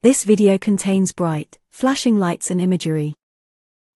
This video contains bright, flashing lights and imagery.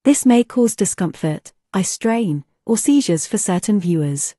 This may cause discomfort, eye strain, or seizures for certain viewers.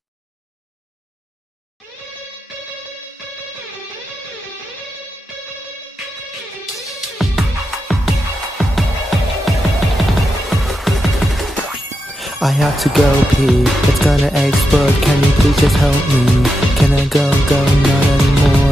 I have to go pee, it's gonna explode Can you please just help me? Can I go, go, not anymore?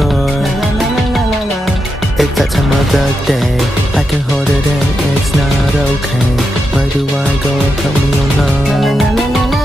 La la la la? La la It's that time of the day. I can hold it in, it's not okay. Where do I go? Help me, no? La la la la la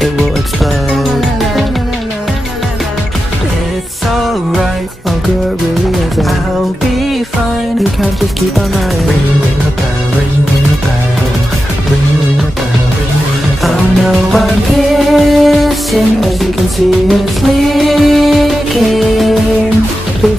It will explode. It's alright. Oh girl, really isn't I'll be fine. You can't just keep on lying Ring, ring a bell, ring, ring a bell. Ring, ring a bell, ring, ring a bell. Oh no, I'm pissing As you can see, it's leaking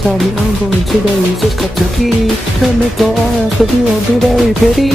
Help me, I'm going to the easiest cup to pee And make go ask, but you won't be very pretty?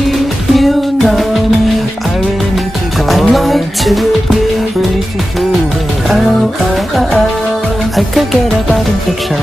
You know me. I really need to go. I'd like to be Really to it Oh, oh, oh, oh I could get a bad infection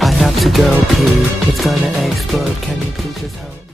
I have to go pee. It's gonna explode. Can you please just help